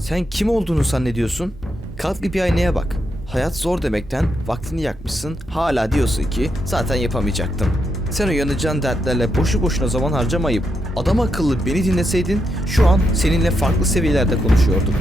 Sen kim olduğunu zannediyorsun? Kalk bir aynaya bak. Hayat zor demekten vaktini yakmışsın. Hala diyorsun ki zaten yapamayacaktım. Sen o yanacağın dertlerle boşu boşuna zaman harcamayıp adam akıllı beni dinleseydin şu an seninle farklı seviyelerde konuşuyordum.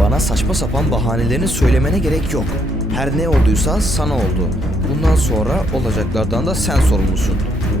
Bana saçma sapan bahanelerini söylemene gerek yok. Her ne olduysa sana oldu. Bundan sonra olacaklardan da sen sorumlusun.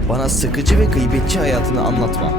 Bana sıkıcı ve gıybetçi hayatını anlatma.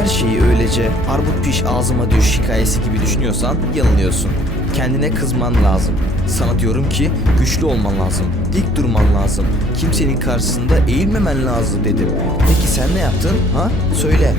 Her şeyi öylece armut piş ağzıma düş hikayesi gibi düşünüyorsan yanılıyorsun. Kendine kızman lazım. Sana diyorum ki güçlü olman lazım. Dik durman lazım. Kimsenin karşısında eğilmemen lazım dedim. Peki sen ne yaptın? Ha? Söyle.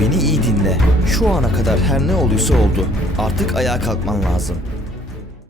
Beni iyi dinle. Şu ana kadar her ne olduysa oldu. Artık ayağa kalkman lazım.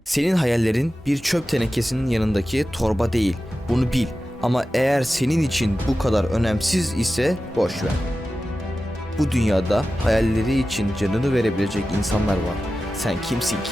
Senin hayallerin bir çöp tenekesinin yanındaki torba değil. Bunu bil. Ama eğer senin için bu kadar önemsiz ise boş ver. Bu dünyada hayalleri için canını verebilecek insanlar var. Sen kimsin ki?